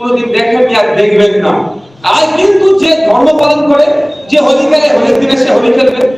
কোনোদিন দেখেন আর দেখবেন না। আর কিন্তু যে ধর্ম পালন করে, যে হোলি খেলে, হোলির দিনে সে হোলি খেলবে।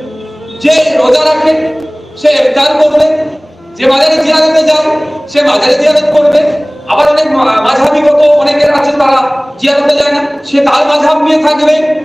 যে রোজা রাখে, সে ইফতার করবে। যে বাজারে জিয়ারতে যায়, সে বাজারে জিয়ারত করবে। আবার অনেক মা- মাঝহাবিগত অনেকের আছে তারা জিয়ারতে যায় না। সে তার মাঝহাব নিয়ে থাকবে।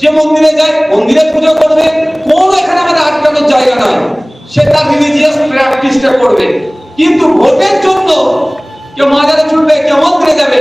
যে মন্দিরে যায়, মন্দিরে পুজো করবে। কোন এখানে আমাদের আটকানোর জায়গা নাই। সে তার রিলিজিয়াস প্র্যাকটিসটা করবে। কিন্তু ভোটের জন্য কেউ মাজারে ছুটবে, কেউ মন্দিরে যাবে।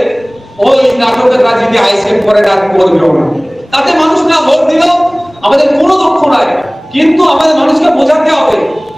ওই নাটকের রাজনীতি আইসে পরে আর করবেও না। তাতে মানুষ না ভোট দিল, আমাদের কোনো দুঃখ নাই। কিন্তু আমাদের মানুষকে বোঝাতে হবে,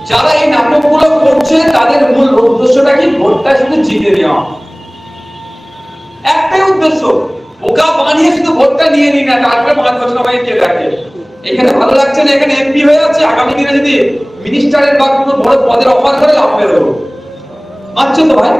যারা এই নাটকগুলো করছে, তাদের মূল উদ্দেশ্যটা কি? ভোটটা শুধু জিতে নেওয়া। একটাই উদ্দেশ্য, বোকা বানিয়ে শুধু ভোটটা নিয়ে নি না, তারপরে পাঁচ বছর আমাকে কে রাখে এখানে ভালো লাগছে না, এখানে এমপি হয়ে আছে আগামী দিনে যদি মিনিস্টারের বা কোনো বড় পদের অফার করে লাভ দেবো মানছেন তো ভাই?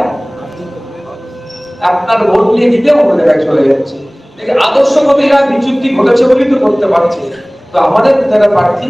আপনার ভোট নিয়ে দিতে অন্য জায়গায় চলে যাচ্ছে। দেখে আদর্শগত এরা বিচ্যুতি ঘটেছে বলেই তো করতে পারছে। তো আমাদের যারা প্রার্থী,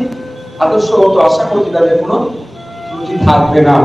আদর্শগত আশা করছি তাদের কোনো ত্রুটি থাকবে না।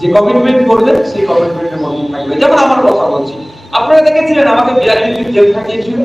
যে কমিটমেন্ট করবে সেই কমিটমেন্টের মধ্যে থাকবে। যেমন আমার কথা বলছি। আপনারা দেখেছিলেন আমাকে বিয়াল্লিশ দিন জেল থাকিয়েছিল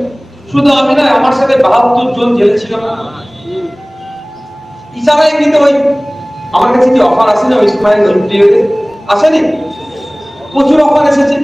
শুধু আমি নয়, আমার সাথে বাহাত্তর জন জেলে ছিল। ইশারায় কিন্তু ওই আমার কাছে কি অফার আসে না ওই সময় আসেনি? প্রচুর অফার এসেছে।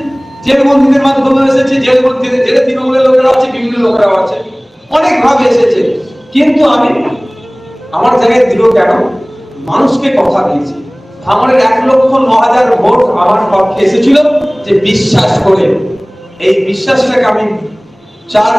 জেল মন্দিরের মাধ্যমে এসেছে, জেল মন্দিরে জেলে তৃণমূলের লোকেরা আছে, বিভিন্ন লোকেরাও আছে। অনেক ভাবে এসেছে। কিন্তু আমি, আমার জায়গায় দিল কেন? মানুষকে কথা দিয়েছি। ভাঙড়ের এক লক্ষ ন হাজার ভোট আমার পক্ষে এসেছিল যে বিশ্বাস করে। এই বিশ্বাসটাকে আমি চার,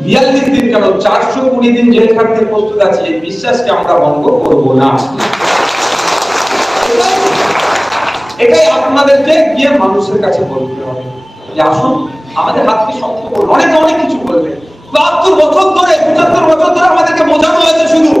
বিয়াল্লিশ দিন কেন, চারশো কুড়ি দিন জেল খাটতে প্রস্তুত আছি, এই বিশ্বাসকে আমরা ভঙ্গ করব না। এটাই আপনাদেরকে গিয়ে মানুষের কাছে বলতে হবে। যে আসুন, আমাদের হাতকে শক্ত করুন। অনেকে অনেক কিছু বলবে। বাহাত্তর বছর ধরে, পঁচাত্তর বছর ধরে আমাদেরকে বোঝানো হয়েছে শুধু।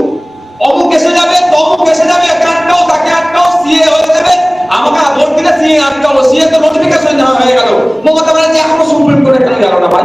অমুক এসে যাবে, তমুক এসে যাবে, একে আটকাও, তাকে আটকাও, সিএ হয়ে যাবে। আমাকে ভোট দিলে সিএ আটকাবো সিএ তো নোটিফিকেশন নেওয়া হয়ে গেল। মমতা ব্যানার্জি এখনও সুপ্রিম কোর্টে কেন গেল না ভাই?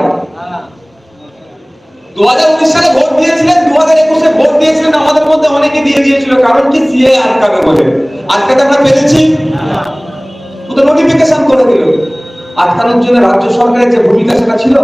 দু হাজার উনিশ সালে ভোট দিয়েছিলেন দু হাজার একুশে ভোট দিয়েছিলেন আমাদের মধ্যে, অনেকে দিয়ে দিয়েছিল। কারণ কি? সিএ আটকাবে বলে আটকাতে আমরা পেরেছি? নোটিফিকেশন করে দিল। আটকানোর জন্য রাজ্য সরকারের যে ভূমিকা সেটা ছিল,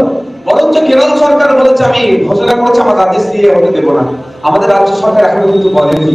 বরঞ্চ কেরল সরকার বলেছে, আমি ঘোষণা করেছি আমার রাজ্যে সিএ হতে দেবো না। আমাদের রাজ্য সরকার এখনও কিন্তু বলেনি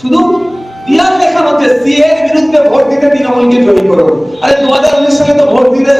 শুধু দিয়াল লেখা হচ্ছে, সিএ এর বিরুদ্ধে ভোট দিতে তৃণমূলকে জয়ী করো আরে দু হাজার উনিশ সালে তো ভোট দিলে,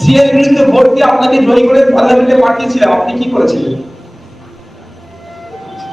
সিএ এর বিরুদ্ধে ভোট দিয়ে আপনাকে জয়ী করে পার্লামেন্টে পাঠিয়েছিলেন আপনি কি করেছিলেন?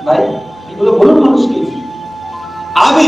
ভাই, এগুলো বলুন মানুষকে। আমি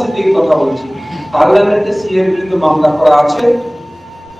সিদ্দিকীর কথা বলছি। পার্লামেন্টে বিরুদ্ধে মামলা করা আছে।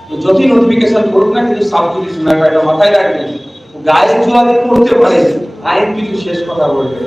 তো নোটিফিকেশন করুক না, কিন্তু ম্যাটারটা মাথায় রাখবেন। গায়ে করতে পারে। আইন কিছু শেষ কথা বলবে।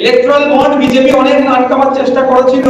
ইলেকট্রাল বন্ড বিজেপি অনেক আটকাবার চেষ্টা করেছিল।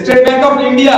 স্টেট ব্যাংক অফ ইন্ডিয়া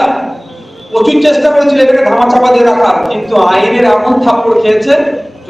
প্রচুর চেষ্টা করেছিল এটাকে ধামাচাপা দিয়ে রাখার। কিন্তু আইনের এমন থাপ্পড় খেয়েছে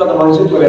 যত মানুষের চলে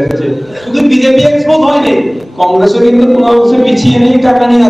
শুধু বিজেপি এক্সপোজ হয়নি, কংগ্রেসও কিন্তু কোনো অংশে পিছিয়ে নেই, টাকা নিয়ে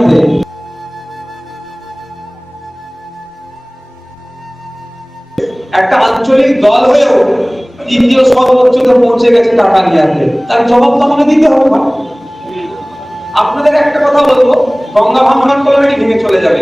একটা আঞ্চলিক দল হয়েও সর্বোচ্চতে পৌঁছে গেছে টাকা নিয়ে তার জবাব তো আমাকে দিতে হবে। আপনাদের একটা কথা বলব, গঙ্গা ভাঙন কলোনি ভেঙে চলে যাবে।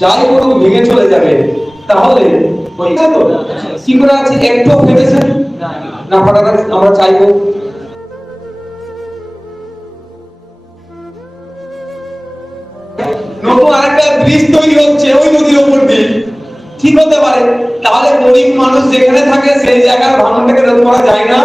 যাই করুক ভেঙে চলে যাবে, তাহলে কি করে আছে? একটু ভেবেছেন না হঠাৎ আমরা চাইব। নতুন আরেকটা ব্রিজ তৈরি হচ্ছে ওই নদীর উপর দিয়ে। ঠিক হতে পারে। তাহলে গরিব মানুষ যেখানে থাকে, সেই জায়গার ভাঙনটাকে রোধ করা যায় না।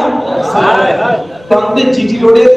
জিটি রোডের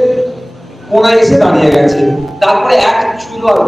কোনায় এসে দাঁড়িয়ে গেছে। তারপরে এক চুলো আর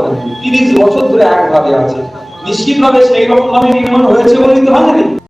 তিরিশ বছর ধরে একভাবে আছে। নিশ্চিতভাবে সেই রকম ভাবে নির্মাণ হয়েছে বলেই তো ভাঙেনি